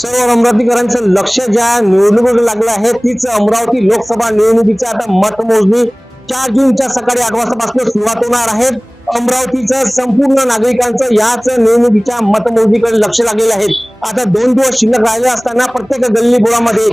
सर्व अमरावतीकरांचं लक्ष ज्या निवडणुकीकडे लागलं आहे तीच अमरावती लोकसभा निवडणुकीची आता मतमोजणी. चार जूनच्या सकाळी आठ वाजतापासून सुरुवात होणार आहे. अमरावतीचं संपूर्ण नागरिकांचं याच निवडणुकीच्या मतमोजणीकडे लक्ष लागलेलं आहे. आता दोन दिवस शिल्लक राहिले असताना प्रत्येक गल्ली बोळामध्ये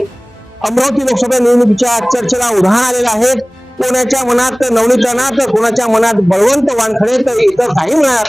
अमरावती लोकसभा निवडणुकीच्या चर्चेला उधाण आलेलं आहे. कोणाच्या मनात नवनीत तर कोणाच्या मनात बळवंत वानखडे तर इतर काही म्हणा.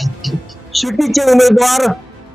शिटीचे उमेदवार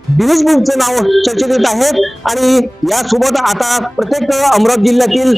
दिनेश बुबचं नाव चर्चेत येत आहेत आणि यासोबत आता प्रत्येक अमरावती जिल्ह्यातील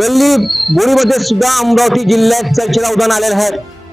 गल्ली बोळीमध्ये सुद्धा अमरावती जिल्ह्यात चर्चेला उदाहरण आलेलं आहे.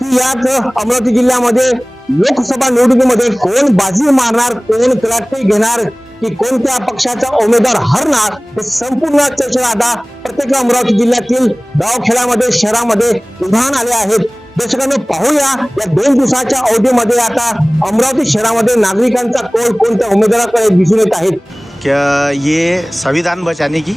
की याच अमरावती जिल्ह्यामध्ये लोकसभा निवडणुकीमध्ये कोण बाजी मारणार कोण तलाठी घेणार की कोणत्या पक्षाचा उमेदवार हरणार हे संपूर्ण चर्चेला आता प्रत्येक अमरावती जिल्ह्यातील गावखेड्यामध्ये शहरामध्ये उदाहरण आले आहेत. दर्शकांनो पाहूया या दोन दिवसाच्या अवधीमध्ये आता अमरावती शहरामध्ये नागरिकांचा कौल कोणत्या उमेदवाराकडे दिसून येत आहेत क्या ये संविधान बचाने की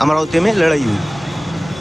अमरावती में लड़ाई हुई?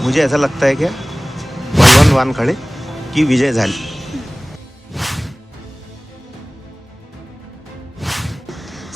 मुझे ऐसा लगता है कि बलवंत वानखड़े की विजय झाली।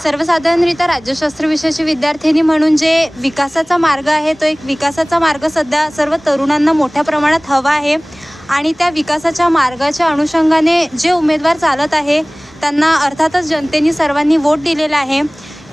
सर्वसाधारणरित्या राज्यशास्त्र विषयाची विद्यार्थिनी म्हणून जे विकासाचा मार्ग आहे तो एक विकासाचा मार्ग सध्या सर्व तरुणांना मोठ्या प्रमाणात हवा आहे. आणि त्या विकासाच्या मार्गाच्या अनुषंगाने जे उमेदवार चालत आहे त्यांना अर्थातच जनतेने सर्वांनी वोट दिलेला आहे.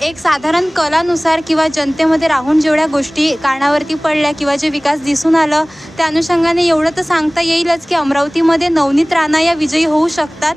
एक साधारण कलानुसार किंवा जनतेमध्ये राहून जेवढ्या गोष्टी कानावरती पडल्या किंवा जे विकास दिसून आलं त्या अनुषंगाने एवढं तर सांगता येईलच की अमरावतीमध्ये नवनीत राणा या विजयी होऊ शकतात.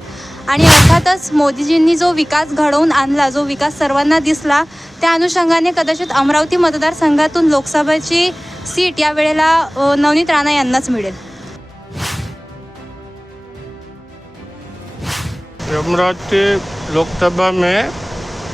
आणि अर्थातच मोदीजींनी जो विकास घडवून आणला जो विकास सर्वांना दिसला त्या अनुषंगाने कदाचित अमरावती मतदारसंघातून लोकसभेची सीट या वेळेला नवनीत राणा यांनाच मिळेल. अमरावती लोकसभा में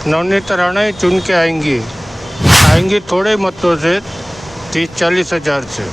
नवनीत राणा ही चुन के आएंगी। आएंगी थोड़े मतों से तीस चालीस हजार से।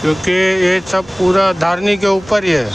क्योंकि ये सब पूरा धारनी के ऊपर ही है।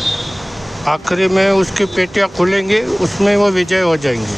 आखिरी में उसकी पेटियां खुलेंगी उसमें वो विजय हो जाएंगी।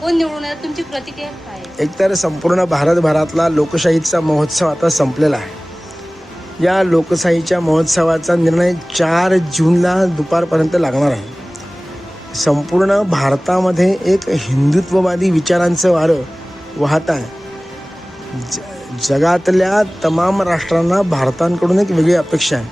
कोण निवडून येणार? तुमची प्रतिक्रिया काय आहे? एकतर संपूर्ण भारतभरातला लोकशाहीचा महोत्सव आता संपलेला आहे. या लोकशाहीच्या महोत्सवाचा निर्णय चार जूनला दुपारपर्यंत लागणार आहे. संपूर्ण भारतामध्ये एक हिंदुत्ववादी विचारांचं वारं वाहत आहे. ज जगातल्या तमाम राष्ट्रांना भारतांकडून एक वेगळी अपेक्षा आहे.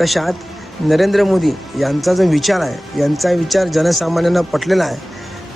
तशात नरेंद्र मोदी यांचा जो विचार आहे यांचा विचार जनसामान्यांना पटलेला आहे.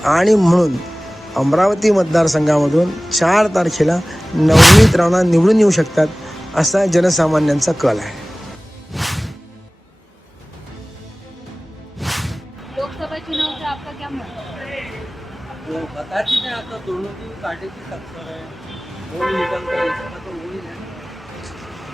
आणि म्हणून अमरावती मतदारसंघामधून चार तारखेला नवनीत राणा निवडून येऊ शकतात. असा जनसामान्यांचा कल आहे. लोकसभा चुनाव से आपका क्या मत? है? वो बताती नहीं आता दोनों की पार्टी की टक्कर है वो निकलता है इसका तो वही है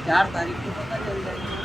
चार तारीख को पता चल जाएगा।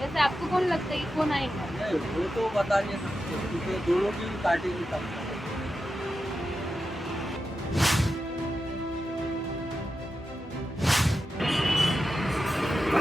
वैसे आपको कौन लगता है कि कौन आएगा? नहीं वो तो बता नहीं सकते क्योंकि दोनों की पार्टी की टक्कर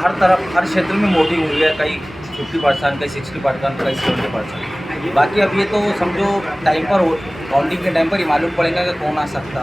हर तरफ़, हर क्षेत्र में मोदी हुई है, कई फिफ्टी परसेंट कई सिक्सटी परसेंट कई सेवेंटी परसेंट बाकी अब ये तो समझो टाइम पर काउंटिंग के टाइम पर ही मालूम पड़ेगा कि कौन आ सकता।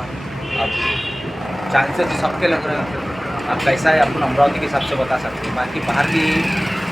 अब चांसेस सबके लग रहे हैं। अब कैसा है, अपन अमरावती के हिसाब से बता सकते हैं। बाकी बाहर की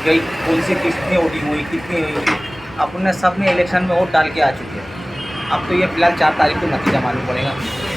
कई, कौन सी कितनी वोटिंग हुई, कितनी हुई, अपन सबने इलेक्शन में वोट डाल के आ चुके हैं। अब तो ये फ़िलहाल चार तारीख को नतीजा मालूम पड़ेगा।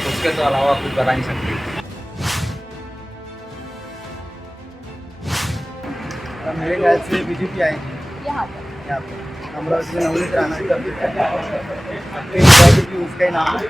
उसके तो अलावा कुछ बता नहीं सकते। मेरे ख्याल से बीजेपी आएगी। यहाँ पर। अमरावती में नवनीत राणा की उसका ही नाम है।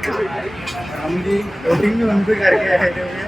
हम भी वोटिंग भी उन पे करके आए हुए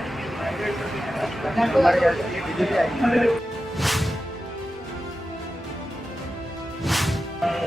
हमारे ख्याल से बीजेपी आएगी।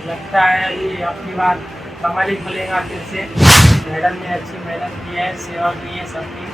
लगता है कि अपनी बार कमल ही खुलेगा फिर से। मैडम ने अच्छी मेहनत की है सेवा की है सबकी।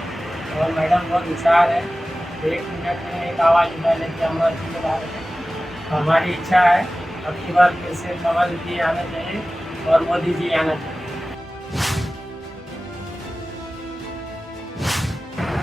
और मैडम बहुत होशियार है। एक मिनट में एक आवाज़ उठा लेके अमरावती के बारे में हमारी इच्छा है अब की बार फिर से कमल जी आना चाहिए और मोदी जी आना चाहिए।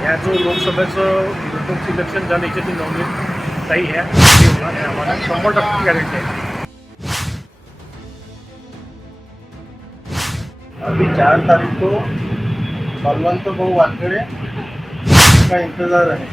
या जो लोकसभेचं निवडणूक इलेक्शन झालं याच्यातील नवनीत ताई ह्या ते होणार आहे आम्हाला शंभर टक्के गॅरंटी आहे. अभी चार तारीख को बलवंत भाऊ वानखेड़े का इंतजार आहे.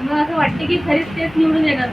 मला असं वाटतं की खरीच तेच निवडून येणार?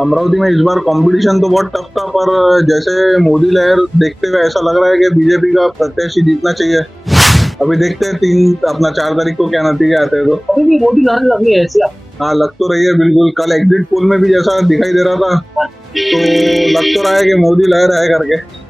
अमरावती में इस बार कंपटीशन तो बहुत टफ था पर जैसे मोदी लहर देखते हुए ऐसा लग रहा है कि बीजेपी का प्रत्याशी जीतना चाहिए। अभी देखते हैं तीन अपना चार तारीख को क्या नतीजे आते हैं तो। अभी भी मोदी लहर लग रही है ऐसे। हाँ लग तो रही है बिल्कुल। कल एग्जिट पोल में भी जैसा दिखाई दे रहा था हाँ। तो लग तो रहा है कि मोदी लहर है करके।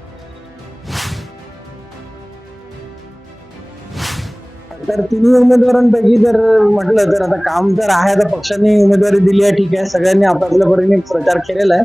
तर तिन्ही उमेदवारांपैकी जर म्हटलं तर आता काम तर आहे आता पक्षांनी उमेदवारी दिली आहे ठीक आहे. सगळ्यांनी आपापल्या परीने प्रचार केलेला आहे.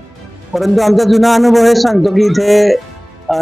परंतु आमचा जुना अनुभव हे सांगतो की इथे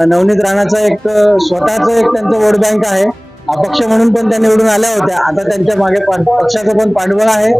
नवनीत राणाचा एक स्वतःच एक त्यांचं वोट बँक आहे. अपक्ष म्हणून पण त्या निवडून आल्या होत्या. आता त्यांच्या मागे पक्षाचं पण पाठबळ आहे.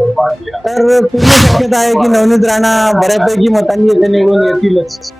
तर पूर्ण शक्यता आहे की नवनीत राणा बऱ्यापैकी मतांनी इथे निवडून येतीलच.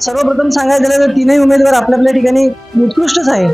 सर्वप्रथम सांगायचं झालं तर तीनही उमेदवार आपल्या आपल्या ठिकाणी उत्कृष्टच आहे.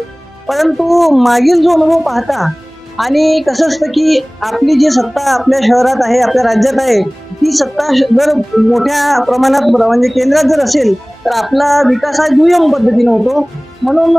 परंतु मागील जो अनुभव पाहता आणि कसं असतं की आपली जी सत्ता आपल्या शहरात आहे आपल्या राज्यात आहे ती सत्ता श- जर मोठ्या प्रमाणात म्हणजे केंद्रात जर असेल तर आपला विकास हा दुय्यम पद्धतीने होतो. म्हणून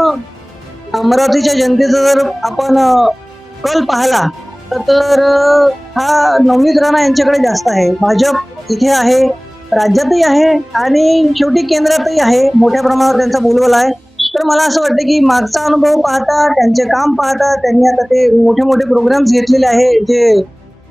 अमरावतीच्या जनतेचा जर आपण कल पाहिला तर- हा नवनीत राणा यांच्याकडे जास्त आहे. भाजप इथे आहे. राज्यातही आहे आणि शेवटी केंद्रातही आहे. मोठ्या प्रमाणावर त्यांचा बोलवला आहे. तर मला असं वाटतं की मागचा अनुभव पाहता त्यांचे काम पाहता त्यांनी आता ते मोठे मोठे प्रोग्राम्स घेतलेले आहे. जे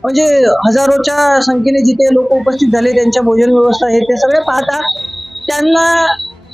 म्हणजे हजारोच्या संख्येने जिथे लोक उपस्थित झाले त्यांच्या भोजन व्यवस्था आहे ते सगळे पाहता त्यांना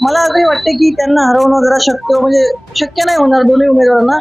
मला असंही वाटते की त्यांना हरवणं जरा शक्य म्हणजे शक्य नाही होणार दोन्ही उमेदवारांना.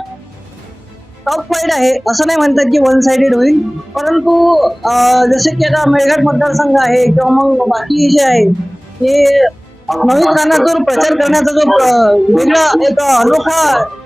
टॉप फाईट आहे. असं नाही म्हणतात की वन साइडेड होईल. परंतु जसे की आता मेळघाट मतदारसंघ आहे किंवा मग बाकी जे आहे हे नवीन राणा प्रचार करण्याचा जो वेगळा एक अनोखा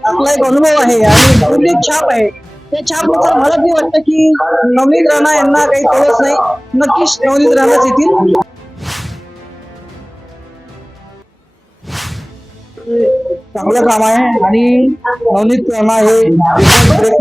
आपला एक अनुभव आहे आणि एक छाप आहे. त्या छापनुसार मला ते वाटतं की नवनीत राणा यांना काही कळत नाही. नक्कीच नवनीत राणाच येतील. चांगलं काम आहे आणि नवनीत राणा हे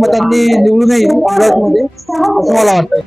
मतांनी निवडून येईल मध्ये असं मला वाटतं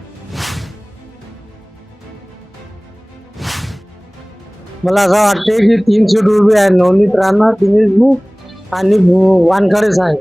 मला असं वाटते की तीन सीट उभी आहे नवनीत राणा दिनेश बुक आणि वानखडे साहेब.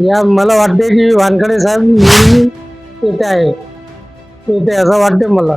या मला वाटते की वानखडे साहेब नेहमी येते आहे. येते असं वाटते मला.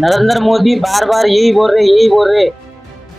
नरेंद्र मोदी बार बार यही बोल रहे, यही बोल रहे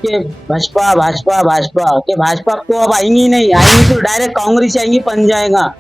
कि भाजपा भाजपा भाजपा, कि भाजपा तो अब आएँगी नहीं, आएँगी तो डायरेक्ट कांग्रेस आएँगी, बन जाएगा।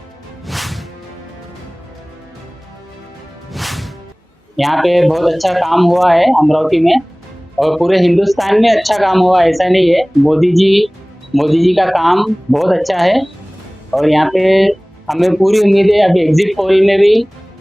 यहाँ पे बहुत अच्छा काम हुआ है अमरावती में, और पूरे हिंदुस्तान में अच्छा काम हुआ ऐसा नहीं है। मोदी जी मोदी जी का काम बहुत अच्छा है, और यहाँ पे हमें पूरी उम्मीद है अभी एग्जिट पोल में भी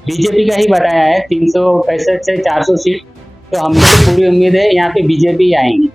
बीजेपी का ही बताया है, तीन सौ पैंसठ से चार सौ सीट। तो हमको पूरी उम्मीद है यहाँ पे बीजेपी आएंगी।